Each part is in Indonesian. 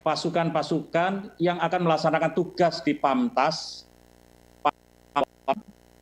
pasukan-pasukan yang akan melaksanakan tugas di PAMTAS,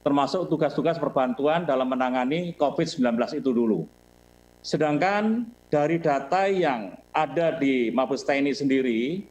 termasuk tugas-tugas perbantuan dalam menangani COVID-19 itu dulu. Sedangkan dari data yang ada di Mabes TNI sendiri,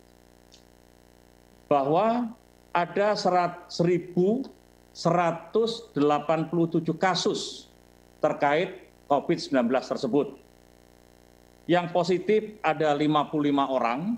bahwa ada 1.187 kasus terkait COVID-19 tersebut. Yang positif ada 55 orang,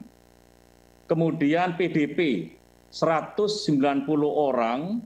kemudian PDP 190 orang,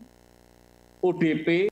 ODP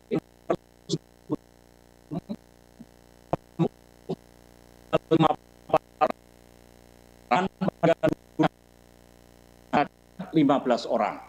lima belas orang.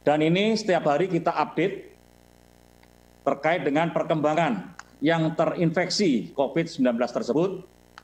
Dan ini setiap hari kita update terkait dengan perkembangan yang terinfeksi COVID-19 tersebut.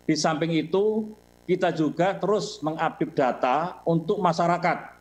Di samping itu, kita juga terus mengupdate data untuk masyarakat.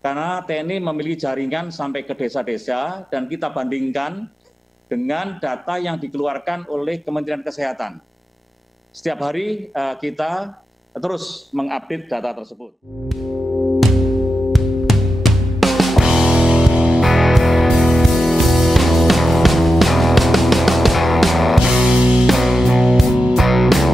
Karena TNI memiliki jaringan sampai ke desa-desa dan kita bandingkan dengan data yang dikeluarkan oleh Kementerian Kesehatan. Setiap hari uh, kita terus mengupdate data tersebut.